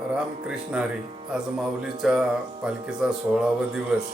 रामकृष्ण हरी आज माऊलीच्या पालखीचा सोळावा दिवस.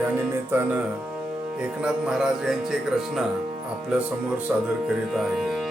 या निमित्तानं एकनाथ महाराज यांची एक रचना आपल्यासमोर सादर करीत आहे.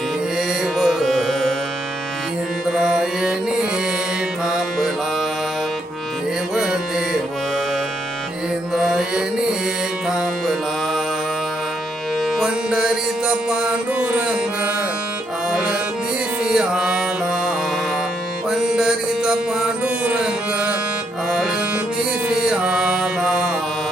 देव इंद्रायणी पंढरीत पांडुरंग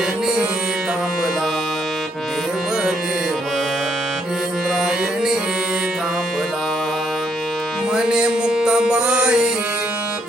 इंद्रायणी थांबला. देव देव इंद्रायणी थांबला. मने मुक्ताबाई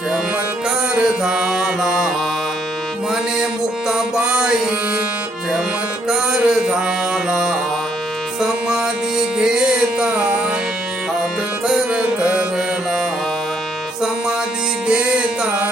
चमत्कार झाला. मने मुक्ताबाई चमत्कार झाला. समाधी घेता हात तर थरला समाधी घेता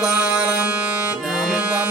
तुकाराम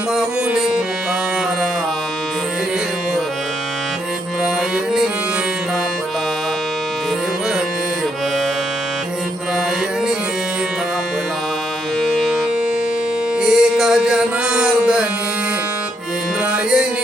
माऊली तुकाराम देव इंद्रायणी थांबला देव देव इंद्रायणी थांबला एका जनार्दनी इंद्रायणी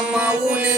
Мама самоули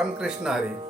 रामकृष्ण हरी.